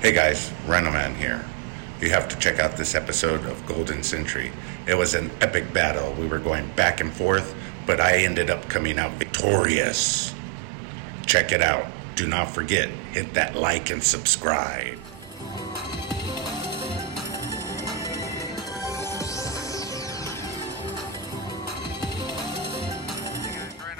Hey guys, Rhinoman here. You have to check out this episode of Golden Century. It was an epic battle. We were going back and forth, but I ended up coming out victorious. Check it out. Do not forget, hit that like and subscribe.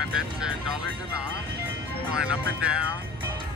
My bet to uh, dollars and off, going up and down,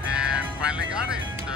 and finally got it. So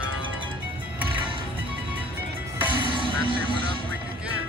let's see what else we can get.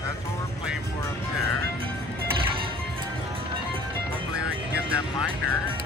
That's what we're playing for up there. Hopefully I can get that minor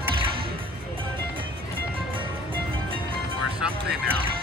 or something else.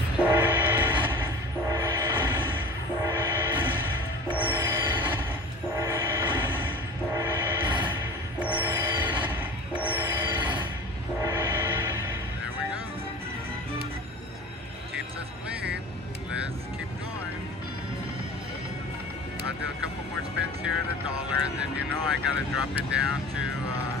Here at a dollar, and then you know I gotta drop it down to uh,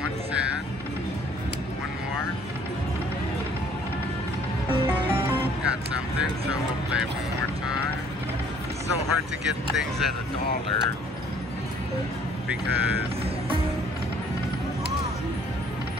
one cent. One more. Got something, so we'll play one more time. It's so hard to get things at a dollar because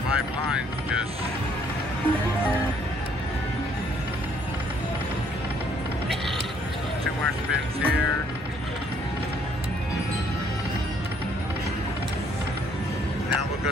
my blinds just two more spins here.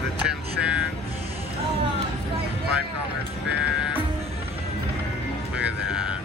Go to 10 cents, five dollar spin. Look at that.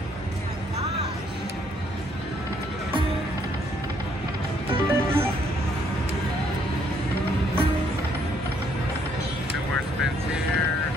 Two more spins here.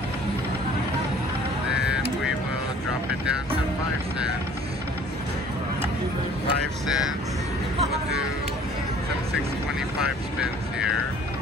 Then we will drop it down to five cents. Five cents. We'll do some 625 spins here.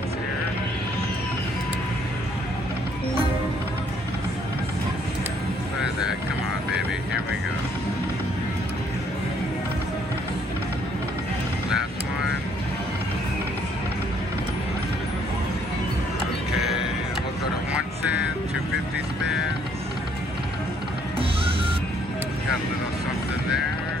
Got a little something there.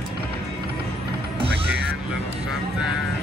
Again, little something.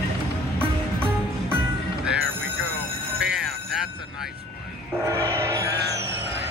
There we go. Bam! That's a nice one. That's a.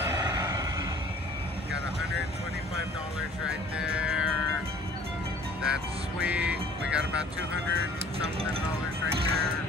Got $125 right there. That's sweet. We got about 200 something dollars right there.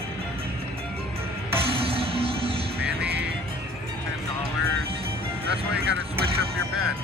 Mini, $10. That's why you gotta switch up your bets.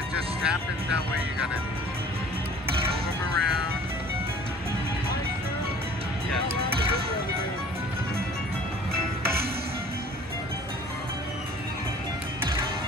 It just happens that way. You gotta move them around. Yes.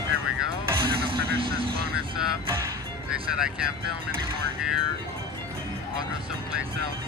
Here we go. We're gonna finish this bonus up. They said I can't film anymore here. I'll go someplace else.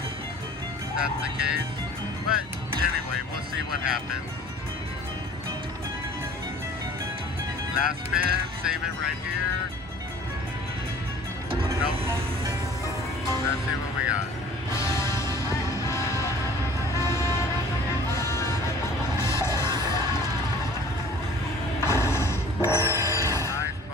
That's the case. But anyway, we'll see what happens. Last spin, save it right here. Nope. Let's see what we got.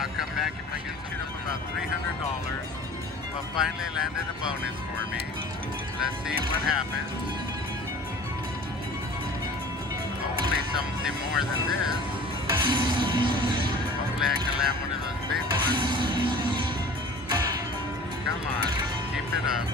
I'll come back if I can shoot up about $300. But finally landed a bonus for me. Let's see what happens. Hopefully something more than this. Hopefully I can land one of those big ones. Come on, keep it up.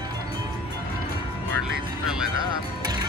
Or at least fill it up.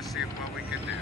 let's see what we can do.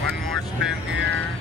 One more spin here.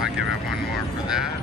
I'll give it one more for that.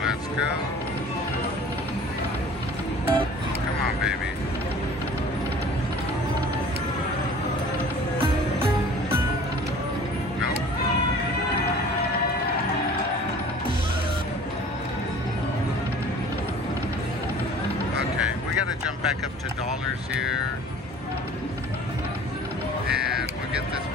Let's go. Come on, baby.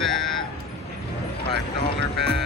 $5 bet.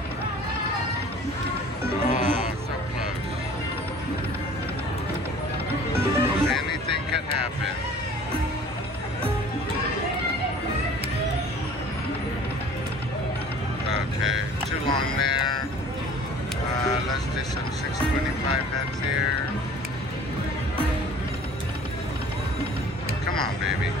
baby.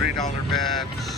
$3 beds.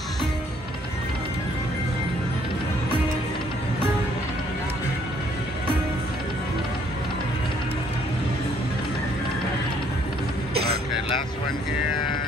Okay, last one here.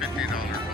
$50.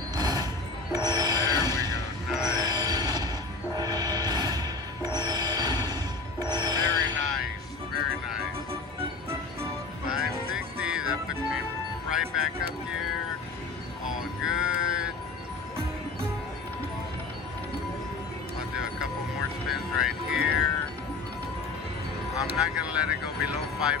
I'm not to let it go below 500,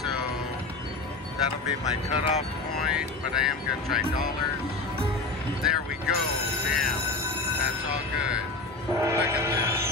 so that'll be my cutoff point, but I am to try dollars. There we go. Damn. That's all good. Look at this.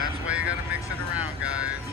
That's why you gotta mix it around, guys.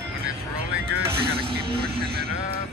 When it's rolling good, you gotta keep pushing it up.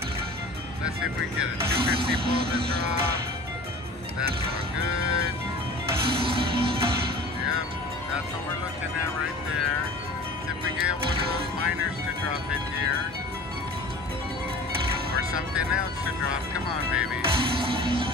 Let's see if we can get a 250 pull to drop. That's all good. That's what we're looking at right there. If we get one of those minors to drop in here or something else to drop. Come on, baby.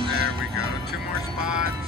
There we go. Two more spots.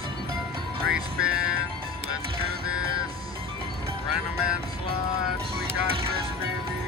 Three spins. Let's do this. Rhino Man slots. We got this, baby.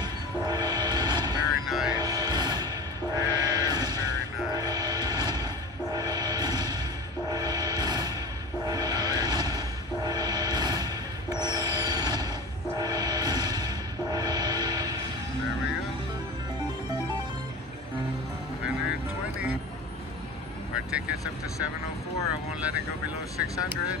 Our ticket's up to 704. I won't let it go below 600.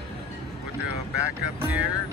We'll do a backup here.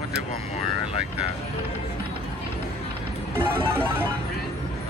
We'll do one more. I like that.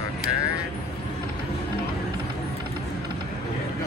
Okay.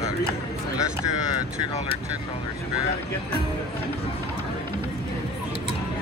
Okay. Let's do a $2, $10 spin.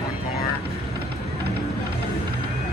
One more.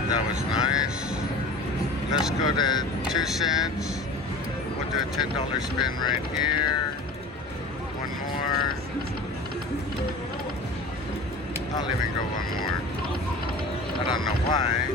That was nice. Let's go to two cents. We'll do a ten dollar spin right here. One more. I'll even go one more. I don't know why.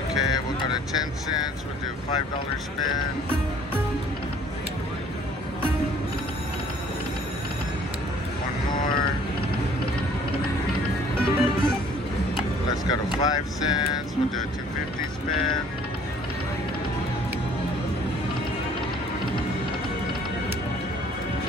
Okay, we'll go to ten cents. We'll do five dollar spin. Let's go to five cents. We'll do a 250 spin.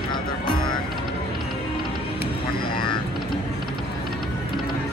Another one. One more.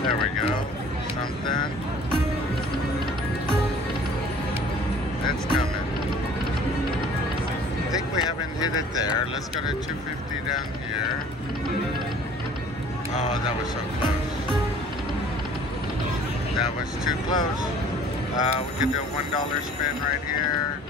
There we go. Something. It's coming. I think we haven't hit it there. Let's go to 250 down here. Oh, that was so close. That was too close. Uh, we can do a one dollar spin right here,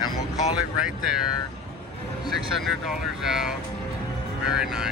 and we'll call it right there. Six hundred dollars out. Very nice.